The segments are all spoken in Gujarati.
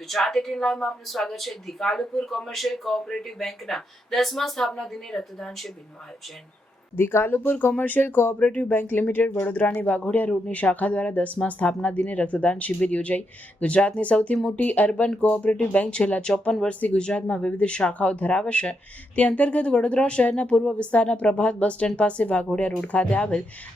ગુજરાત એટીન લાઈવમાં આપનું સ્વાગત છે. દિકાલુપુર કોમર્શિયલ કોઓપરેટિવ બેંકના દસમા સ્થાપના દિને રક્તદાન શિબિરનું આયોજન. દિકાલુપુર કોમર્શિયલ કોઓપરેટિવ બેંક લિમિટેડ વડોદરાની વાઘોડિયા રોડની શાખા દ્વારા દસમા સ્થાપના દિને રક્તદાન શિબિર યોજાઈ. ગુજરાતની સૌથી મોટી અર્બન કોઓપરેટિવ બેંક છેલ્લા ચોપન વર્ષથી ગુજરાતમાં વિવિધ શાખાઓ ધરાવે છે તે અંતર્ગત વડોદરા શહેરના પૂર્વ વિસ્તારના પ્રભાત બસ સ્ટેન્ડ પાસે વાઘોડિયા રોડ ખાતે આવેલ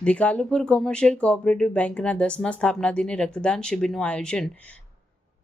દિકાલુપુર કોમર્શિયલ કોઓપરેટિવ બેંકના દસમા સ્થાપના દિને રક્તદાન શિબિરનું આયોજન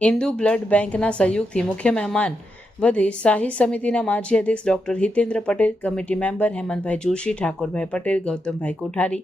ઇન્દુ બ્લડ બેંકના સહયોગથી મુખ્ય મહેમાન વધી શાહી સમિતિના માજી અધ્યક્ષ doctor Hitendra Patel, committee member Hemantbhai Joshi, Thakorbhai Patel, Gautambhai Kothari,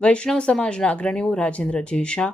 Vaishnav સમાજના અગ્રણીઓ રાજેન્દ્રજી શાહ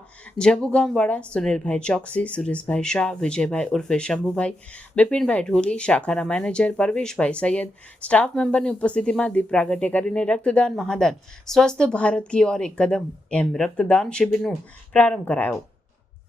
જબુગામવાળા સુનિલભાઈ ચોકસી, સુરેશભાઈ શાહ, વિજયભાઈ ઉર્ફે શંભુભાઈ, બિપિનભાઈ ઢોલી, શાખાના મેનેજર પરવેશભાઈ સૈયદ, સ્ટાફ મેમ્બરની ઉપસ્થિતિમાં દીપ પ્રાગટ્ય કરીને રક્તદાન મહાદાન, સ્વસ્થ ભારત કી ઓર એક કદમ, એમ રક્તદાન શિબિરનું પ્રારંભ કરાયો.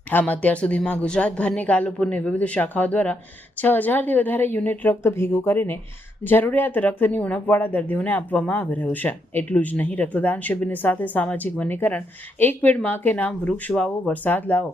આમ અત્યાર સુધીમાં ગુજરાતભરની કાલુપુરની વિવિધ શાખાઓ દ્વારા છ હજારથી વધારે યુનિટ રક્ત ભેગું કરીને જરૂરિયાત રક્તની ઉણપવાળા દર્દીઓને આપવામાં આવી રહ્યું છે. એટલું જ નહીં, રક્તદાન શિબિરની સાથે સામાજિક વનીકરણ, એક પેડમાં કે નામ વૃક્ષ વાવો, વરસાદ લાવો,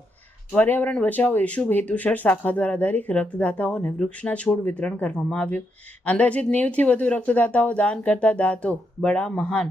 પર્યાવરણ બચાવો એ શુભ હેતુસર શાખા દ્વારા દરેક રક્તદાતાઓને વૃક્ષના છોડ વિતરણ કરવામાં આવ્યું. અંદાજિત નેવથી વધુ રક્તદાતાઓ દાન કરતા દાતો બડા મહાન,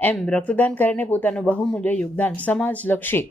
એમ રક્તદાન કરીને પોતાનું બહુમૂલ્ય યોગદાન સમાજલક્ષી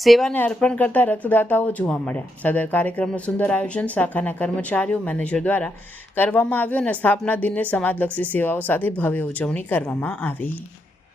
સેવાને અર્પણ કરતા રક્તદાતાઓ જોવા મળ્યા. સદર કાર્યક્રમનું સુંદર આયોજન શાખાના કર્મચારીઓ, મેનેજર દ્વારા કરવામાં આવ્યું અને સ્થાપના દિને સમાજલક્ષી સેવાઓ સાથે ભવ્ય ઉજવણી કરવામાં આવી.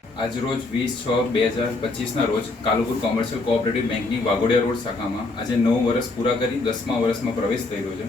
આજરોજ વીસ છ બે હજાર પચીસના રોજ કાલુપુર કોમર્શિયલ કોઓપરેટિવ બેંકની વાઘોડિયા રોડ શાખામાં આજે નવ વર્ષ પૂરા કરી દસમા વર્ષમાં પ્રવેશ થઈ રહ્યો છે.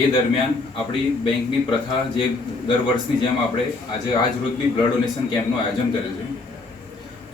એ દરમિયાન આપણી બેંકની પ્રથા જે દર વર્ષની જેમ આપણે આજે આજ રોજ બી બ્લડ ડોનેશન કેમ્પનું આયોજન કરેલ છે.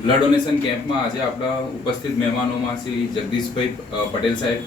બ્લડ ડોનેશન કેમ્પમાં આજે આપણા ઉપસ્થિત મહેમાનોમાં શ્રી જગદીશભાઈ પટેલ સાહેબ,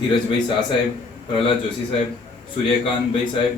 ધીરજભાઈ શાહ સાહેબ, પ્રહલાદ જોશી સાહેબ, સૂર્યકાંતભાઈ સાહેબ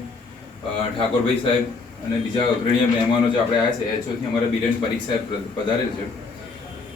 ઠાકોરભાઈ સાહેબ અને બીજા અગ્રણીય મહેમાનો જે આપણે આવ્યા છે એચઓથી અમારા બિરેન પરીખ સાહેબ પધારેલ છે.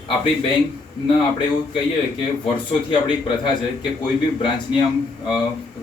આપણી બેંકના આપણે એવું કહીએ કે વર્ષોથી આપણી પ્રથા છે કે કોઈ બી બ્રાન્ચની આમ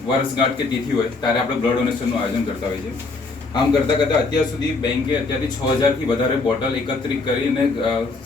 વર્ષગાંઠ કે તિથિ હોય, ત્યારે આપણે બ્લડ ડોનેશનનું આયોજન કરતા હોઈએ છીએ. આમ કરતાં કરતાં અત્યાર સુધી બેંકે અત્યારથી છ હજારથી વધારે બોટલ એકત્રિત કરીને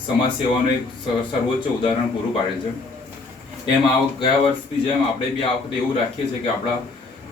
સમાજ સેવાનું એક સર્વોચ્ચ ઉદાહરણ પૂરું પાડેલ છે. એમ આ ગયા વર્ષથી જેમ આપણે બી આ વખતે એવું રાખીએ છીએ કે આપણા,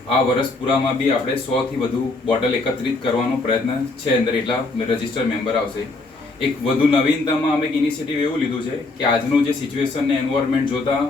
આ વર્ષ પૂરામાં બી આપણે સોથી વધુ બોટલ એકત્રિત કરવાનો પ્રયત્ન છે અંદર એટલા રજિસ્ટર મેમ્બર આવશે. એક વધુ નવીનતામાં અમે એક ઇનિશિયેટિવ એવું લીધું છે કે આજનું જે સિચ્યુએશન ને એન્વાયરમેન્ટ જોતા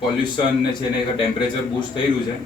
પોલ્યુશન ને છે ને ટેમ્પરેચર બૂસ્ટ થઈ રહ્યું છે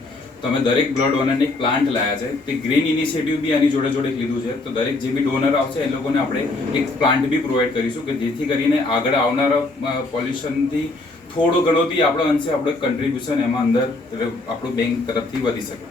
તો અમે દરેક બ્લડ ડોનરને એક પ્લાન્ટ લાયા છે. તે ગ્રીન ઇનિશિયેટિવ બી આની જોડે જોડે લીધું છે. તો દરેક જે બી ડોનર આવશે એ લોકોને આપણે એક પ્લાન્ટ બી પ્રોવાઈડ કરીશું કે જેથી કરીને આગળ આવનારા પોલ્યુશનથી થોડો ઘણો બી આપણો અંશે આપણો કન્ટ્રીબ્યુશન એમાં અંદર આપણું બેંક તરફથી વધી શકે.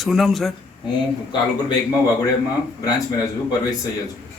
શું નામ સર હું કાલુપર બેંકમાં વાઘોડિયામાં બ્રાન્ચ મેનેજર છું પરવેશ સૈયદ છું.